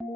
दोस्तों,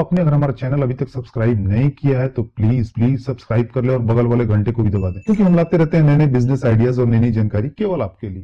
आपने अगर हमारा चैनल अभी तक सब्सक्राइब नहीं किया है तो प्लीज़ प्लीज़ सब्सक्राइब कर ले और बगल वाले घंटे को भी दबा दें। क्योंकि हम लाते रहते हैं नए नए बिज़नेस आइडियाज़ और नई नई जानकारी केवल आपके लिए।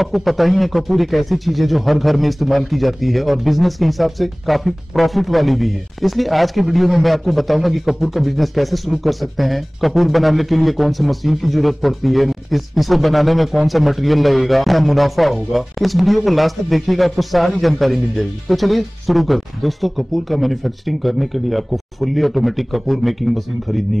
आपको पता ही है कपूर एक ऐसी चीज़ है जो हर घर में इस्तेमाल की जाती है और बिज़नेस के हिसाब से काफ़ी प्रॉफिट वाली भी है। इसलिए आज के वीडियो में मैं आपको बताऊँगा कि कपूर का बिज़नेस कैसे शुरू कर सकते हैं कपूर बनाने के लिए कौन सी मशीन की ज़रूरत पड़ती है इस, इसे बनाने में कौन सा मटेरियल लगेगा क्या मुनाफा होगा इस वीडियो को लास्ट तक देखिएगा आपको सारी जानकारी मिल जाएगी। तो चलिए शुरू कर दोस्तों कपूर का मैन्युफैक्चरिंग करने के लिए आपको फुल्ली ऑटोमेटिक कपूर मेकिंग मशीन खरीदनी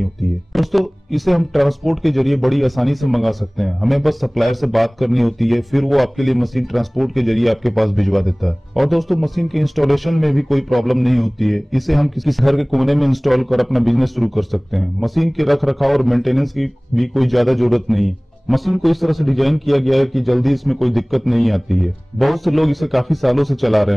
होती है। दोस्तों, इसे हम ट्रांसपोर्ट के ज़रिए बड़ी आसानी से मंगा सकते हैं। हमें बस सप्लायर से बात करनी होती है, फिर वो आपके लिए मशीन ट्रांसपोर्ट के ज़रिए आपके पास भिजवा देता है। और दोस्तों मशीन के इंस्टॉलेशन में भी कोई प्रॉब्लम नहीं होती है। इसे हम किसी घर के कोने में इंस्टॉल कर अपना बिज़नेस शुरू कर सकते हैं। मशीन के रख रखाव और मेंटेनेंस की भी कोई ज़्यादा ज़रूरत नहीं है। मशीन को इस तरह से डिज़ाइन किया गया है कि जल्दी इसमें कोई दिक्कत नहीं आती है। बहुत से लोग इसे काफ़ी सालों से चला रहे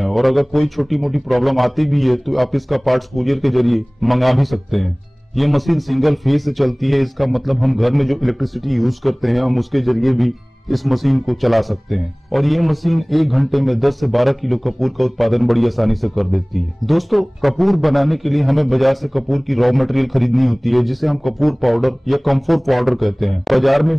हैं और अगर कोई छोटी मोटी प्रॉब्लम आती भी है तो आप इसका पार्ट्स कुरियर के ज़रिए मंगा भी सकते हैं। ये मशीन सिंगल फ़ेज़ से चलती है, इसका मतलब हम घर में जो इलेक्ट्रिसिटी यूज़ करते हैं, हम उसके ज़रिए भी इस मशीन को चला सकते हैं। और ये मशीन एक घंटे में 10 से 12 किलो कपूर का उत्पादन बड़ी आसानी से कर देती है। दोस्तों, कपूर बनाने के लिए हमें बाज़ार से कपूर की रॉ मटेरियल खरीदनी होती है, जिसे हम कपूर पाउडर या कम्फोर पाउडर कहते हैं। बाज़ार में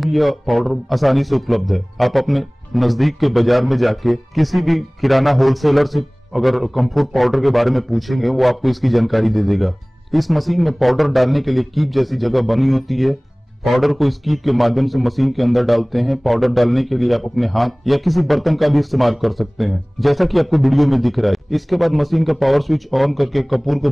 भी यह पाउडर आसानी से उपलब्ध है। आप अपने नज़दीक के बाज़ार में जाके किसी भी किराना होलसेलर से अगर कम्फोर पाउडर के बारे में पूछेंगे, वो आपको इसकी जानकारी दे देगा। इस मशीन में पाउडर डालने के लिए कीप जैसी जगह बनी होती है। पाउडर को इस कीप के माध्यम से मशीन के अंदर डालते हैं। पाउडर डालने के लिए आप अपने हाथ या किसी बर्तन का भी इस्तेमाल कर सकते हैं, जैसा कि आपको वीडियो में दिख रहा है। इसके बाद मशीन का पावर स्विच ऑन करके कपूर को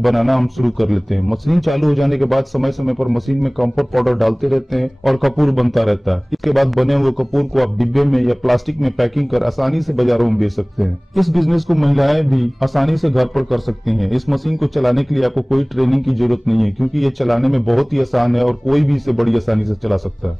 बनाना हम शुरू कर लेते हैं। मशीन चालू हो जाने के बाद समय समय पर मशीन में कंफर्ट पाउडर डालते रहते हैं और कपूर बनता रहता है। इसके बाद बने हुए कपूर को आप डिब्बे में या प्लास्टिक में पैकिंग कर आसानी से बाजारों में बेच सकते हैं। इस बिज़नेस को महिलाएँ भी आसानी से घर पर कर सकती हैं। इस मशीन को चलाने के लिए आपको कोई ट्रेनिंग की ज़रूरत नहीं है, क्योंकि ये चलाने में बहुत ही आसान है और कोई भी इसे बड़ी आसानी से चला सकता है।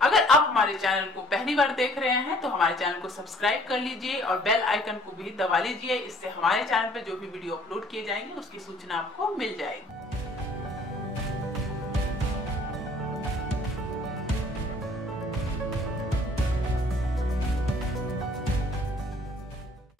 अगर आप हमारे चैनल को पहली बार देख रहे हैं तो हमारे चैनल को सब्सक्राइब कर लीजिए और बेल आइकन को भी दबा लीजिए। इससे हमारे चैनल पर जो भी वीडियो अपलोड किए जाएँगे, उसकी सूचना आपको मिल जाएगी।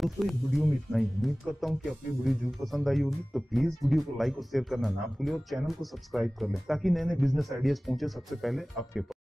दोस्तों इस वीडियो में इतना ही। उम्मीद करता हूँ कि अपनी वीडियो ज़रूर पसंद आई होगी। तो प्लीज़ वीडियो को लाइक और शेयर करना ना भूलें और चैनल को सब्सक्राइब कर लें, ताकि नए नए बिज़नेस आइडियाज़ पहुँचे सबसे पहले आपके पास।